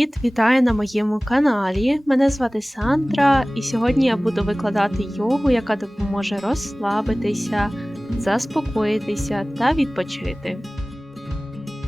Привіт! Вітаю на моєму каналі. Мене звати Сандра, і сьогодні я буду викладати йогу, яка допоможе розслабитися, заспокоїтися та відпочити.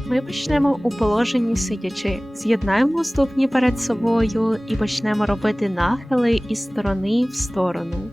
Ми почнемо у положенні сидячи, з'єднаємо ступні перед собою і почнемо робити нахили із сторони в сторону,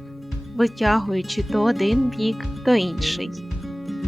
витягуючи то один бік, то інший.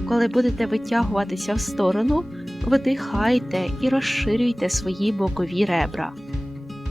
Коли будете витягуватися в сторону, видихайте і розширюйте свої бокові ребра.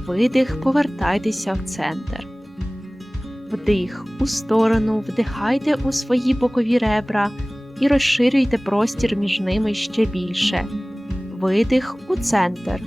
Видих, повертайтеся в центр. Вдих у сторону, вдихайте у свої бокові ребра і розширюйте простір між ними ще більше. Видих у центр.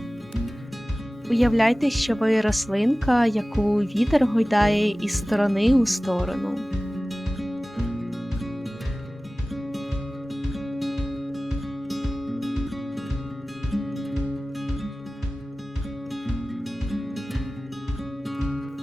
Уявляйте, що ви рослинка, яку вітер гойдає із сторони у сторону.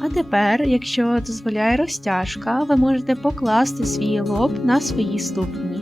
А тепер, якщо дозволяє розтяжка, ви можете покласти свій лоб на свої ступні.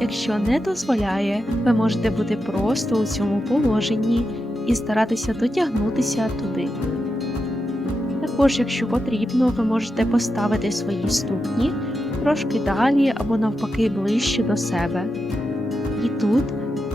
Якщо не дозволяє, ви можете бути просто у цьому положенні і старатися дотягнутися туди. Також, якщо потрібно, ви можете поставити свої ступні трошки далі або навпаки ближче до себе. І тут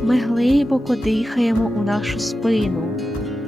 ми глибоко дихаємо у нашу спину.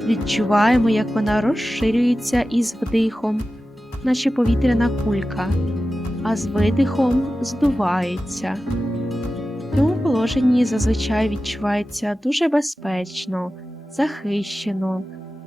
Відчуваємо, як вона розширюється із вдихом, наче повітряна кулька, а з видихом здувається. В цьому положенні зазвичай відчувається дуже безпечно, захищено,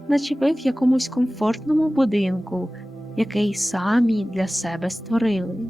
наче ви в якомусь комфортному будинку, який самі для себе створили.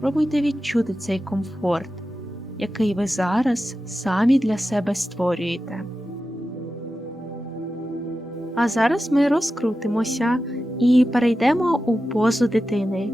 Пробуйте відчути цей комфорт, який ви зараз самі для себе створюєте. А зараз ми розкрутимося і перейдемо у позу дитини.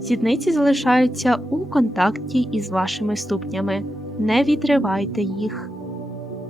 Сідниці залишаються у контакті із вашими ступнями, не відривайте їх.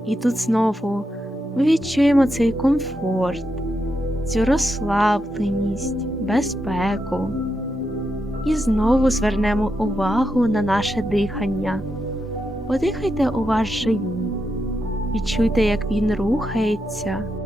І тут знову ми відчуємо цей комфорт, цю розслабленість, безпеку. І знову звернемо увагу на наше дихання. Подихайте у ваш живіт, відчуйте, як він рухається.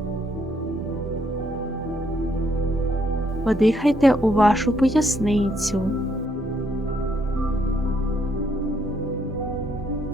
Подихайте у вашу поясницю,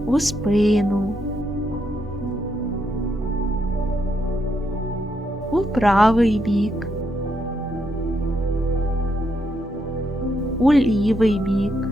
у спину, у правий бік, у лівий бік,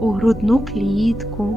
у грудну клітку.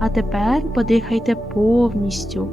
А тепер подихайте повністю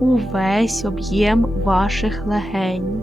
увесь об'єм ваших легень.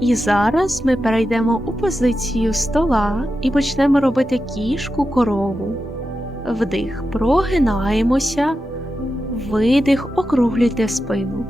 І зараз ми перейдемо у позицію стола і почнемо робити кішку корову. Вдих, прогинаємося, видих, округлюйте спину.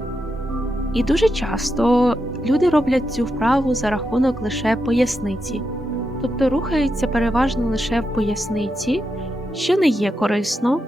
І дуже часто люди роблять цю вправу за рахунок лише поясниці тобто рухаються переважно лише в поясниці, що не є корисно,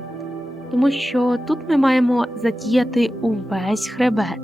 тому що тут ми маємо задіяти увесь хребет.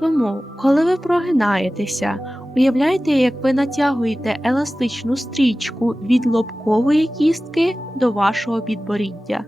Тому, коли ви прогинаєтеся, уявляйте, як ви натягуєте еластичну стрічку від лобкової кістки до вашого підборіддя.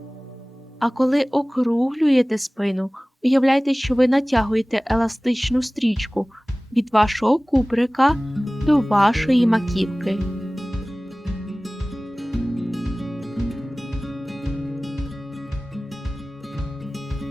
А коли округлюєте спину, уявляйте, що ви натягуєте еластичну стрічку від вашого куприка до вашої маківки.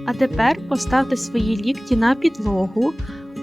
А тепер поставте свої лікті на підлогу,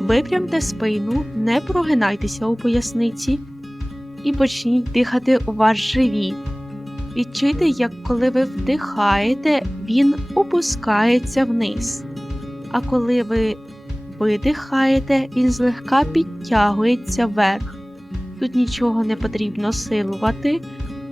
випрямте спину, не прогинайтеся у поясниці і почніть дихати у ваш живіт. Відчуйте, як коли ви вдихаєте, він опускається вниз. А коли ви видихаєте, він злегка підтягується вверх. Тут нічого не потрібно силувати,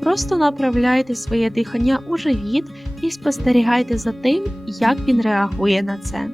просто направляйте своє дихання у живіт і спостерігайте за тим, як він реагує на це.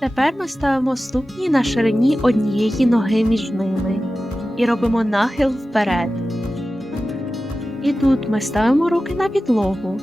Тепер ми ставимо ступні на ширині однієї ноги між ними і робимо нахил вперед. І тут ми ставимо руки на підлогу.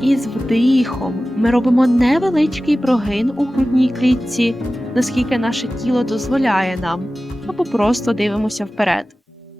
І з вдихом ми робимо невеличкий прогин у грудній клітці, наскільки наше тіло дозволяє нам, або просто дивимося вперед.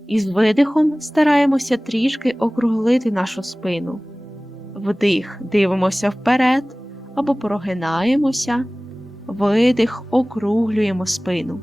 І з видихом стараємося трішки округлити нашу спину. Вдих, дивимося вперед або прогинаємося, видих, округлюємо спину.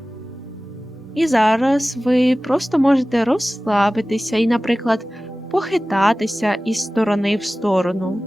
І зараз ви просто можете розслабитися і, наприклад, похитатися із сторони в сторону,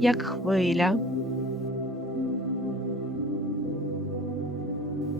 як хвиля.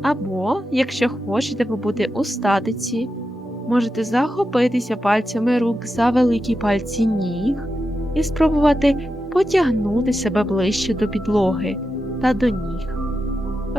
Або, якщо хочете побути у статиці, можете захопитися пальцями рук за великі пальці ніг і спробувати потягнути себе ближче до підлоги та до ніг.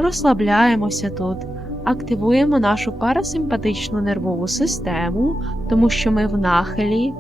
Розслабляємося тут, активуємо нашу парасимпатичну нервову систему, тому що ми в нахилі,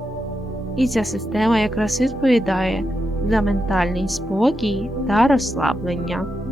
і ця система якраз відповідає за ментальний спокій та розслаблення.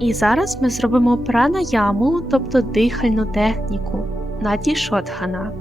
І зараз ми зробимо пранаяму, тобто дихальну техніку наті шотхана,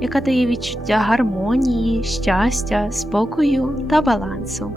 яка дає відчуття гармонії, щастя, спокою та балансу.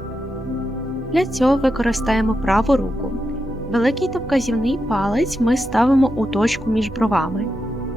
Для цього використаємо праву руку. Великий та вказівний палець ми ставимо у точку між бровами.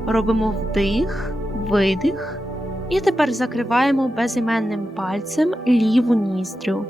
Робимо вдих, видих, і тепер закриваємо безіменним пальцем ліву ніздрю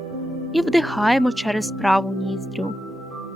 і вдихаємо через праву ніздрю.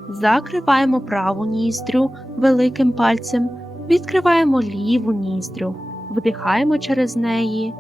Закриваємо праву ніздрю великим пальцем, відкриваємо ліву ніздрю, вдихаємо через неї,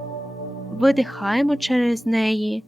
видихаємо через неї,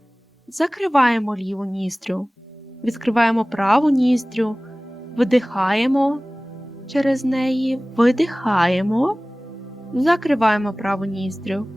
закриваємо ліву ніздрю, відкриваємо праву ніздрю, вдихаємо через неї, видихаємо, закриваємо праву ніздрю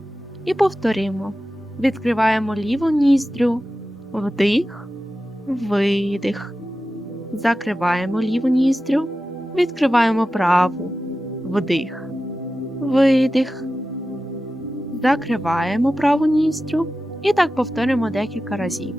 і повторимо. Відкриваємо ліву ніздрю, вдих, видих. Закриваємо ліву ніздрю, відкриваємо праву, вдих, видих, закриваємо праву ніздрю і так повторюємо декілька разів.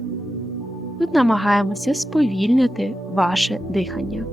Тут намагаємося сповільнити ваше дихання.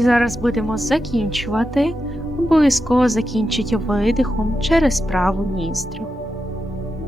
І зараз будемо закінчувати. Обов'язково закінчіть видихом через праву ніздрю.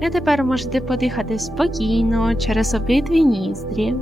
І тепер можете подихати спокійно через обидві ніздрі,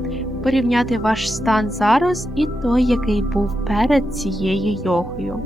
порівняти ваш стан зараз і той, який був перед цією йогою.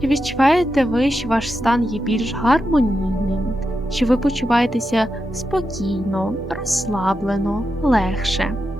Чи відчуваєте ви, що ваш стан є більш гармонійним, що ви почуваєтеся спокійно, розслаблено, легше?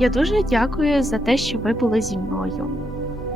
Я дуже дякую за те, що ви були зі мною.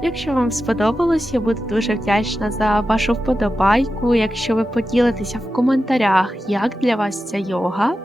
Якщо вам сподобалось, я буду дуже вдячна за вашу вподобайку, якщо ви поділитеся в коментарях, як для вас ця йога.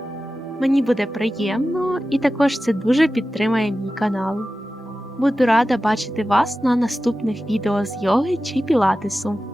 Мені буде приємно і також це дуже підтримає мій канал. Буду рада бачити вас на наступних відео з йоги чи пілатесу.